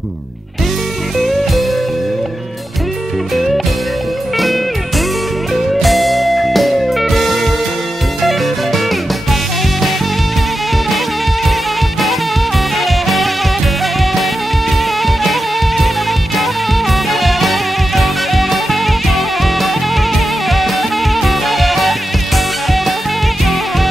Hmm.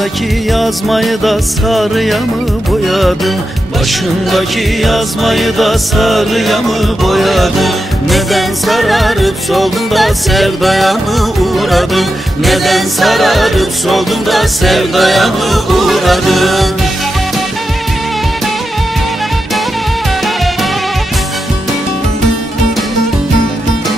Başındaki yazmayı da sarıya mı boyadın? Başındaki yazmayı da sarıya mı boyadın? Neden sararıp soldun da sevdaya mı uğradın? Neden sararıp soldun da sevdaya mı uğradın?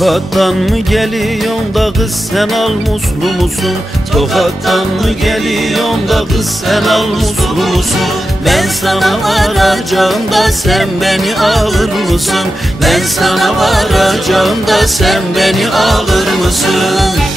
Tokattan mı geliyorsun da kız sen al muslu musun? Tokattan mı geliyorsun da kız sen al muslu musun? Ben sana varacağım da sen beni alır mısın? Ben sana varacağım da sen beni alır mısın?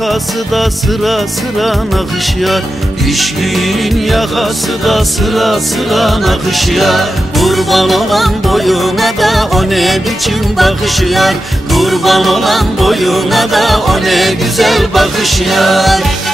Yakası da sıra sıra nakışıyor İşliğinin yakası da sıra sıra nakışıyor Kurban olan boyuna da o ne biçim bakışıyor Kurban olan boyuna da o ne güzel bakışıyor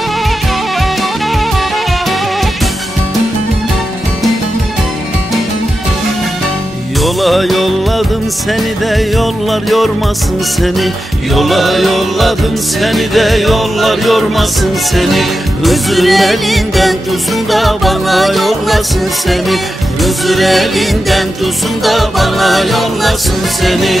Yola yolladım seni de yollar yormasın seni. Yola yolladım seni de yollar yormasın seni. Hızır elinden tutsun da bana yollasın seni. Hızır elinden tutsun da bana yollasın seni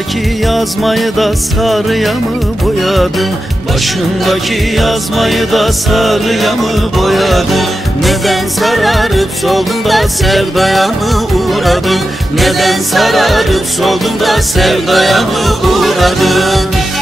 Başındaki yazmayı da sarıya mı boyadın? Başındaki yazmayı da sarıya mı boyadın? Neden sararıp soldun da sevdaya mı uğradın? Neden sararıp soldun da sevdaya mı uğradın?